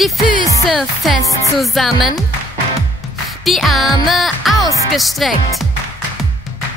Die Füße fest zusammen, die Arme ausgestreckt.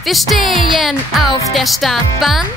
Wir stehen auf der Startbahn,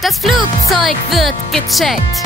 das Flugzeug wird gecheckt.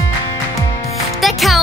Der Countdown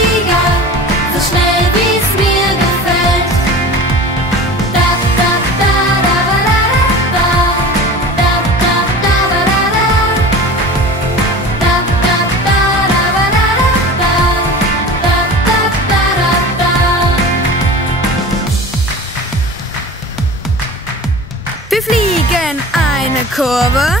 fliegen eine Kurve.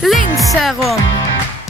Links herum,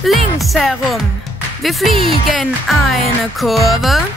links herum. Wir fliegen eine Kurve.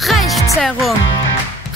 Rechts herum,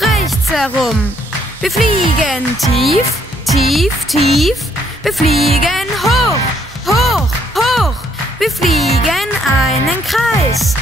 rechts herum. Wir fliegen tief, tief, tief. Wir fliegen hoch, hoch, hoch. Wir fliegen einen Kreis.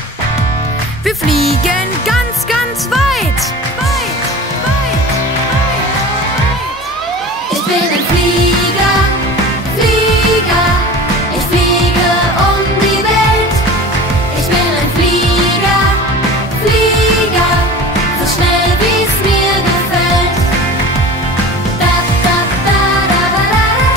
Wir fliegen ganz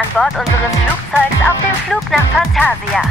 an Bord unseres Flugzeugs auf dem Flug nach Fantasia.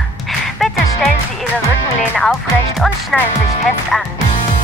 Bitte stellen Sie Ihre Rückenlehnen aufrecht und schnallen sich fest an.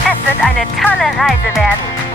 Es wird eine tolle Reise werden.